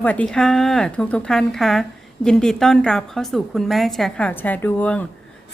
สวัสดีค่ะ ทุกทุกท่านคะยินดีต้อนรับเข้าสู่คุณแม่แชร์ข่าวแชร์ดวง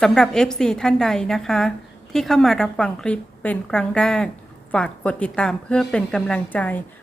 สำหรับ FC ท่านใดนะคะ ที่เข้ามารับฟังคลิปเป็นครั้งแรก ฝากกดติดตามเพื่อเป็นกำลังใจ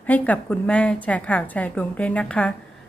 ให้กับคุณแม่แชร์ข่าวแชร์ดวงด้วยนะคะ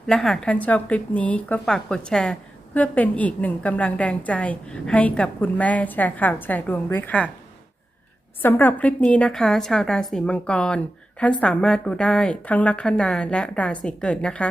และหากท่านชอบคลิปนี้ก็ฝากกดแชร์ เพื่อเป็นอีกหนึ่งกำลังแรงใจ ให้กับคุณแม่แชร์ข่าวแชร์ดวงด้วยค่ะ สำหรับคลิปนี้นะคะ ชาวราศีมังกร ท่านสามารถดูได้ทั้งลัคนาและราศีเกิดนะคะ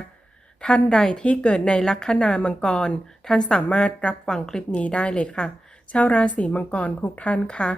ท่านใดที่เกิดในลัคนามังกร ท่านสามารถรับฟังคลิปนี้ได้เลยค่ะ ชาวราศีมังกรทุกท่านคะ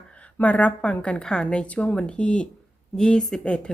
มารับฟังกันค่ะในช่วงวันที่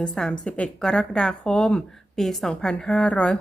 21-31 กรกฎาคม ปี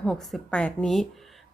2568 นี้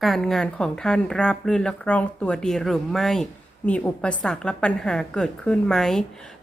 การงานของท่านราบรื่นและคล่องตัวดีหรือไม่ มีอุปสรรคและปัญหาเกิดขึ้นไหม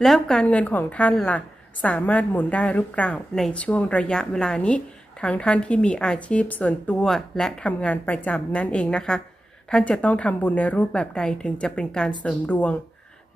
แล้วการเงินของท่านล่ะ สามารถหมุนได้หรือเปล่าในช่วงระยะเวลานี้ ทั้งท่านที่มีอาชีพส่วนตัวและทำงานประจำนั่นเองนะคะ ท่านจะต้องทำบุญในรูปแบบใดถึงจะเป็นการเสริมดวง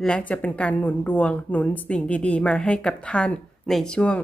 และจะเป็นการหนุนดวง หนุนสิ่งดี ๆ มาให้กับท่านในช่วง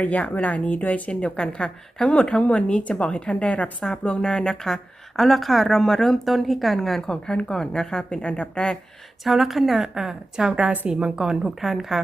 ระยะเวลานี้ด้วยเช่นเดียวกันค่ะ ทั้งหมดทั้งมวลนี้จะบอกให้ท่านได้รับทราบล่วงหน้านะคะ เอาละค่ะเรามาเริ่มต้นที่การงานของท่านก่อนนะคะ เป็นอันดับแรก ชาวลัคนาอ่าชาวราศีมังกรทุกท่านค่ะ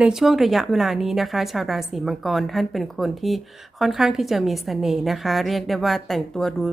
ในช่วงระยะเวลานี้นะคะ ชาวราศีมังกรท่านเป็นคนที่ค่อนข้างที่จะมีเสน่ห์นะคะ เรียกได้ว่าแต่งตัวดู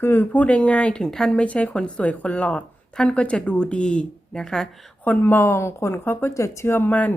คือพูดได้ง่ายถึงท่านไม่ใช่คนสวยคนหล่อท่านก็จะดูดีนะคะ คนมองคนเขาก็จะเชื่อมั่น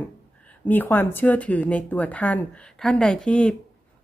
มีความเชื่อถือในตัวท่าน ท่านใดที่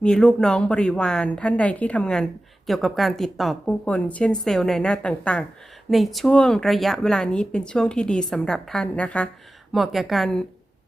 มีลูกน้องบริวาร ท่านใดที่ทำงานเกี่ยวกับการติดต่อผู้คน เช่นเซลล์ในหน้าต่างๆ ในช่วงระยะเวลานี้เป็นช่วงที่ดีสำหรับท่านนะคะ เหมาะแก่การ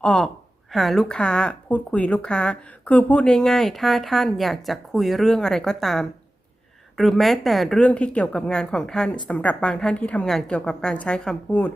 ออกหาลูกค้า พูดคุยลูกค้า คือพูดง่ายๆ ถ้าท่านอยากจะคุยเรื่องอะไรก็ตาม หรือแม้แต่เรื่องที่เกี่ยวกับงานของท่านสำหรับบางท่านที่ทำงานเกี่ยวกับการใช้คำพูด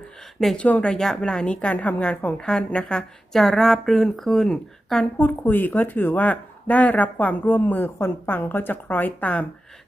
ในช่วงระยะเวลานี้การทำงานของท่านนะคะ จะราบรื่นขึ้น การพูดคุยก็ถือว่าได้รับความร่วมมือคนฟังเขาจะคล้อยตาม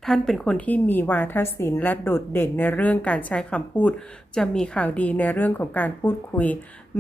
ท่านเป็นคนที่มีวาทศิลป์และโดดเด่นในเรื่องการใช้คำพูด จะมีข่าวดีในเรื่องของการพูดคุย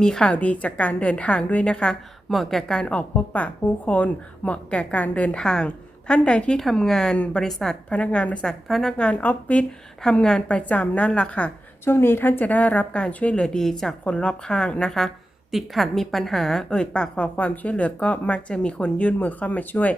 มีข่าวดีจากการเดินทางด้วยนะคะ เหมาะแก่การออกพบปะผู้คน เหมาะแก่การเดินทาง ท่านใดที่ทำงานบริษัท พนักงานบริษัท พนักงานออฟฟิศทำงานประจำนั่นละค่ะ ช่วงนี้ท่านจะได้รับการช่วยเหลือดีจากคนรอบข้างนะคะ ติดขัดมีปัญหาเอ่ยปากขอความช่วยเหลือก็มักจะมีคนยื่นมือเข้ามาช่วย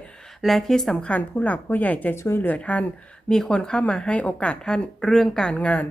และที่สำคัญผู้หลักผู้ใหญ่จะช่วยเหลือท่าน มีคนเข้ามาให้โอกาสท่านเรื่องการงาน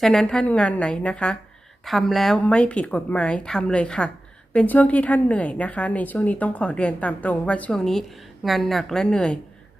ฉะนั้นท่านงานไหนนะคะทำแล้วไม่ผิดกฎหมายทำเลยค่ะ เป็นช่วงที่ท่านเหนื่อยนะคะ ในช่วงนี้ต้องขอเรียนตามตรงว่าช่วงนี้งานหนักและเหนื่อย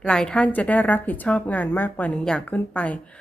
หลายท่านจะได้รับผิดชอบงานมากกว่าหนึ่งอย่างขึ้นไป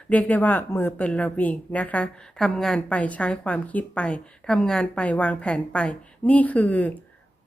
เรียกได้ว่ามือเป็นระวิงนะคะทำงานไปใช้ความคิดไปทำงานไปวางแผนไป นี่คือ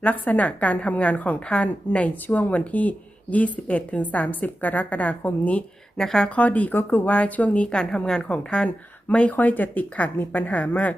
ลักษณะการทำงานของท่านในช่วงวันที่21ถึง30 กรกฎาคมนี้นะคะ ข้อดีก็คือว่าช่วงนี้การทำงานของท่านไม่ค่อยจะติดขัดมีปัญหามาก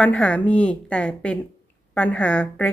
ปัญหามีแต่เป็น ปัญหาเ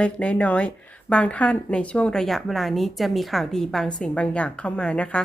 ล็กๆน้อยๆ บางท่านในช่วงระยะเวลานี้จะมีข่าวดีบางสิ่งบางอย่างเข้ามานะคะ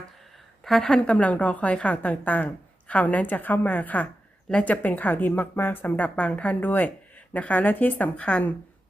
ถ้าท่านกำลังรอคอยข่าวต่างๆ ข่าวนั้นจะเข้ามาค่ะ และจะเป็นข่าวดีมากๆสำหรับบางท่านด้วยนะคะ และที่สำคัญ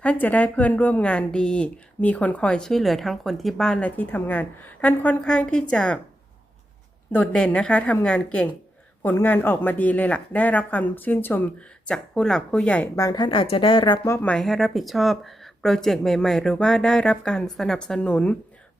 ท่านจะได้เพื่อนร่วมงานดี มีคนคอยช่วยเหลือทั้งคนที่บ้านและที่ทำงาน ท่านค่อนข้างที่จะโดดเด่นนะคะทำงานเก่ง ลงานออกมาดีเลยละ่ะ ได้รับความชื่นชมจากผู้หลักผู้ใหญ่ บางท่านอาจจะได้รับมอบหมายให้รับผิดชอบ โปรเจกต์ใหม่ ๆ หรือว่าได้รับการสนับสนุน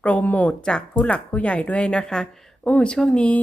โปรโมทจากผู้หลักผู้ใหญ่ด้วยนะคะโอ้ช่วงนี้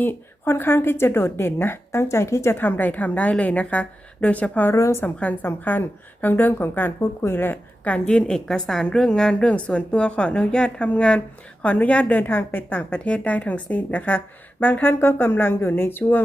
ค่อนข้างที่จะโดดเด่นนะ ตั้งใจที่จะทำอะไรทำได้เลยนะคะ โดยเฉพาะเรื่องสำคัญสำคัญ ทั้งเรื่องของการพูดคุยและการยื่นเอกสารเรื่องงานเรื่องส่วนตัวขออนุญาตทำงาน ขออนุญาตเดินทางไปต่างประเทศได้ทั้งสิ้นนะคะ บางท่านก็กำลังอยู่ในช่วง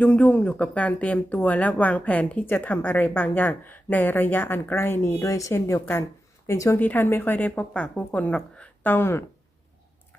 ยุ่งๆอยู่กับการเตรียมตัวและวางแผนที่จะทำอะไรบางอย่าง ในระยะอันใกล้นี้ด้วยเช่นเดียวกัน เป็นช่วงที่ท่านไม่ค่อยได้พบปะผู้คนหรอกต้อง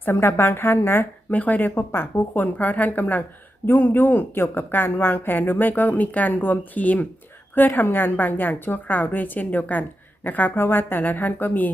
สำหรับบางท่านนะ ไม่ค่อยได้พบปะผู้คน เพราะท่านกำลังยุ่งยุ่งเกี่ยวกับการวางแผนหรือไม่ก็มีการรวมทีม เพื่อทำงานบางอย่างชั่วคราวด้วยเช่นเดียวกันนะคะ เพราะว่าแต่ละท่านก็มี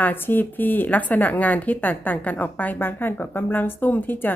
อาชีพที่ลักษณะงานที่แตกต่างกันออกไป บางท่านก็กำลังซุ่มที่จะ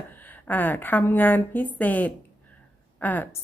ทำงานพิเศษ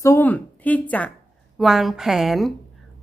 ซุ่มที่จะวางแผน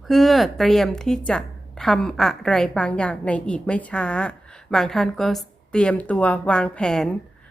เพื่อเตรียมที่จะทำอะไรบางอย่างในอีกไม่ช้า บางท่านก็เตรียมตัววางแผน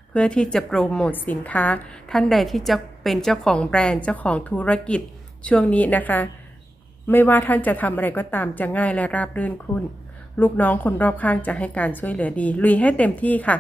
เพื่อที่จะโปรโมทสินค้า ท่านใดที่จะเป็นเจ้าของแบรนด์เจ้าของธุรกิจช่วงนี้นะคะ ไม่ว่าท่านจะทำอะไรก็ตามจะง่ายและราบรื่นขึ้นลูกน้องคนรอบข้างจะให้การช่วยเหลือดี ลุยให้เต็มที่ค่ะ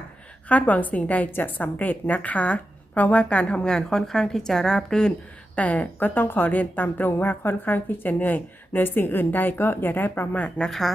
คาดหวังสิ่งใดจะสำเร็จนะคะ เพราะว่าการทำงานค่อนข้างที่จะราบรื่น แต่ก็ต้องขอเรียนตามตรงว่าค่อนข้างที่จะเหนื่อยเหนือสิ่งอื่นใดก็อย่าได้ประมาทนะคะ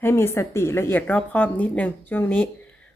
ให้มีสติละเอียดรอบคอบนิดนึงช่วงนี้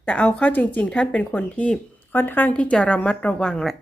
แต่เอาเข้าจริง ๆ ท่านเป็นคนที่ค่อนข้างที่จะระมัดระวังแหละ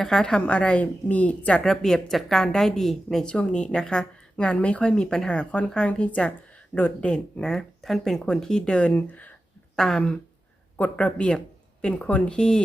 นะคะทำอะไรมีจัดระเบียบจัดการได้ดีในช่วงนี้นะคะ งานไม่ค่อยมีปัญหาค่อนข้างที่จะโดดเด่นนะ ท่านเป็นคนที่เดินตามกฎระเบียบเป็นคนที่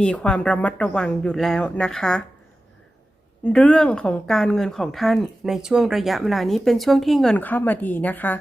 มีความระมัดระวังอยู่แล้วนะคะ เรื่องของการเงินของท่านในช่วงระยะเวลานี้เป็นช่วงที่เงินเข้ามาดีนะคะ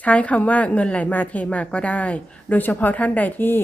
ใช้คำว่าเงินไหลมาเทมาก็ได้ โดยเฉพาะท่านใดที่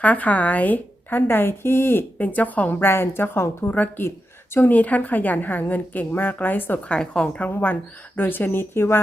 ค้าขายท่านใดที่เป็นเจ้าของแบรนด์เจ้าของธุรกิจ ช่วงนี้ท่านขยันหาเงินเก่งมากไลฟ์สดขายของทั้งวัน โดยชนิดที่ว่า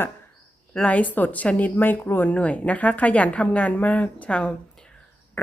ไลฟ์สดชนิดไม่กลัวเหนื่อยนะคะ ขยันทำงานมากชาว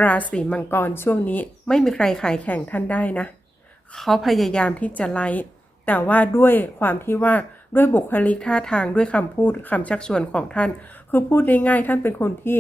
ราศีมังกรช่วงนี้ไม่มีใครขายแข่งท่านได้นะเขาพยายามที่จะไลฟ์แต่ว่าด้วยความที่ว่าด้วยบุคลิกท่าทางด้วยคำพูดคำชักชวนของท่าน คือพูดง่ายๆท่านเป็นคนที่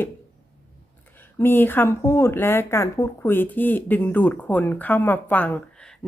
มีคำพูดและการพูดคุยที่ดึงดูดคนเข้ามาฟัง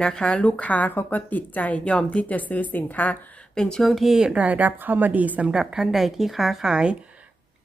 นะคะ ลูกค้าเขาก็ติดใจยอมที่จะซื้อสินค้า เป็นช่วงที่รายรับเข้ามาดีสำหรับท่านใดที่ค้าขาย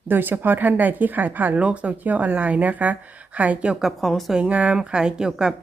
โดยเฉพาะท่านใดที่ขายผ่านโลกโซเชียลออนไลน์นะคะ ขายเกี่ยวกับของสวยงาม ขายเกี่ยวกับ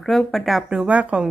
เครื่องประดับหรือว่าของ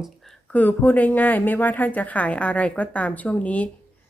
คือพูดได้ง่ายไม่ว่าท่านจะขายอะไรก็ตามช่วงนี้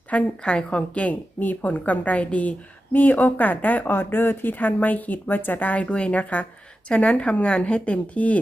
ท่านขายของเก่ง มีผลกำไรดี มีโอกาสได้ออเดอร์ที่ท่านไม่คิดว่าจะได้ด้วยนะคะ ฉะนั้นทำงานให้เต็มที่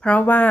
เพราะว่า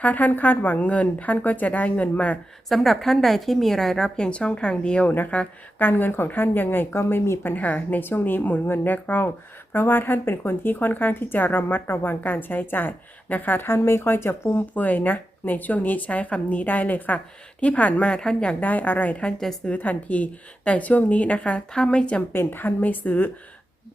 ถ้าท่านคาดหวังเงิน ท่านก็จะได้เงินมาสำหรับท่านใดที่มีรายรับเพียงช่องทางเดียวนะคะ การเงินของท่านยังไงก็ไม่มีปัญหาในช่วงนี้หมุนเงินได้คล่อง เพราะว่าท่านเป็นคนที่ค่อนข้างที่จะระมัดระวังการใช้จ่ายนะคะ ท่านไม่ค่อยจะฟุ่มเฟือยนะในช่วงนี้ใช้คำนี้ได้เลยค่ะ ที่ผ่านมาท่านอยากได้อะไรท่านจะซื้อทันที แต่ช่วงนี้นะคะ ถ้าไม่จำเป็นท่านไม่ซื้อ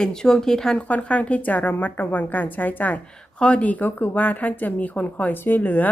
เป็นช่วงที่ท่านค่อนข้างที่จะระมัดระวังการใช้จ่าย ข้อดีก็คือว่าท่านจะมีคนคอยช่วยเหลือ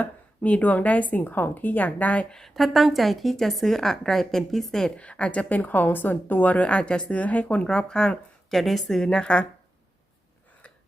มีดวงได้สิ่งของที่อยากได้ ถ้าตั้งใจที่จะซื้ออะไรเป็นพิเศษ อาจจะเป็นของส่วนตัวหรืออาจจะซื้อให้คนรอบข้างจะได้ซื้อนะคะ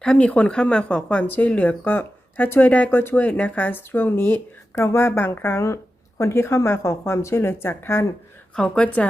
ถ้ามีคนเข้ามาขอความช่วยเหลือก็ถ้าช่วยได้ก็ช่วยนะคะ ช่วงนี้ เพราะว่าบางครั้งคนที่เข้ามาขอความช่วยเหลือจากท่าน เขาก็จะ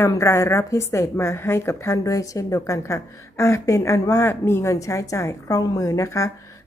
นำรายรับพิเศษมาให้กับท่านด้วยเช่นเดียวกันค่ะอะเป็นอันว่ามีเงินใช้จ่ายคล่องมือนะคะ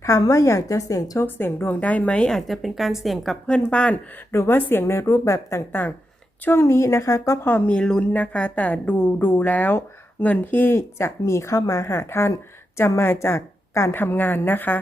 ถามว่าอยากจะเสี่ยงโชคเสี่ยงดวงได้ไหม อาจจะเป็นการเสี่ยงกับเพื่อนบ้าน หรือว่าเสี่ยงในรูปแบบต่างๆ ช่วงนี้นะคะก็พอมีลุ้นนะคะ แต่ดูดูแล้ว เงินที่จะมีเข้ามาหาท่าน จะมาจากการทำงานนะคะ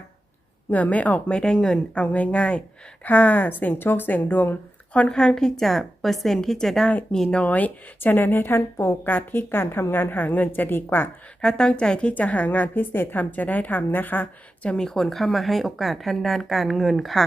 เงื่อไม่ออกไม่ได้เงินเอาง่าย ๆ ถ้าเสี่ยงโชคเสี่ยงดวง ค่อนข้างที่จะเปอร์เซ็นต์ที่จะได้มีน้อย ฉะนั้นให้ท่านโฟกัสที่การทำงานหาเงินจะดีกว่า ถ้าตั้งใจที่จะหางานพิเศษทำจะได้ทำนะคะ จะมีคนเข้ามาให้โอกาสท่านด้านการเงินค่ะ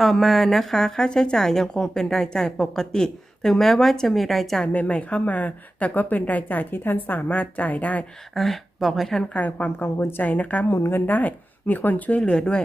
ต่อมานะคะ ค่าใช้จ่ายยังคงเป็นรายจ่ายปกติถึงแม้ว่าจะมีรายจ่ายใหม่ ๆ เข้ามา แต่ก็เป็นรายจ่ายที่ท่านสามารถจ่ายได้อะบอกให้ท่านคลายความกังวลใจนะคะ หมุนเงินได้ มีคนช่วยเหลือด้วย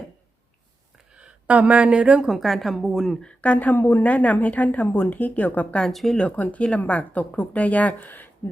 ต่อมาในเรื่องของการทำบุญ การทำบุญแนะนำให้ท่านทำบุญที่เกี่ยวกับการช่วยเหลือคนที่ลำบากตกทุกข์ได้ยาก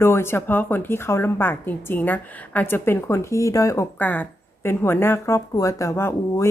โดยเฉพาะคนที่เขาลำบากจริง ๆ นะ อาจจะเป็นคนที่ด้อยโอกาส เป็นหัวหน้าครอบครัว แต่ว่าอุ้ย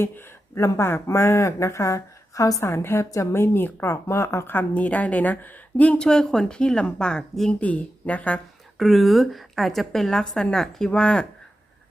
ลำบากมากนะคะข้าวสารแทบจะไม่มีกรอกหม้อเอาคำนี้ได้เลยนะ ยิ่งช่วยคนที่ลำบากยิ่งดีนะคะ หรืออาจจะเป็นลักษณะที่ว่า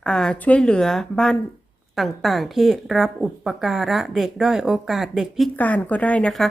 อ่าช่วยเหลือบ้าน ต่างๆ ที่รับอุปการะเด็กด้อยโอกาสเด็กพิการก็ได้นะคะ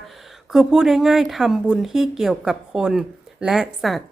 คือพูดง่ายๆทำบุญที่เกี่ยวกับคนและสัตว์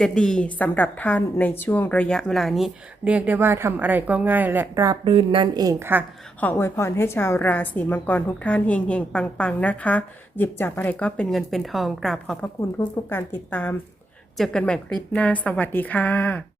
จะดีสำหรับท่านในช่วงระยะเวลานี้ เรียกได้ว่าทำอะไรก็ง่ายและราบรื่นนั่นเองค่ะ ขออวยพรให้ชาวราศีมังกรทุกท่านเฮงๆปังๆนะคะ หยิบจับอะไรก็เป็นเงินเป็นทองกราบขอบพระคุณทุกๆการติดตาม เจอกันใหม่คลิปหน้าสวัสดีค่ะ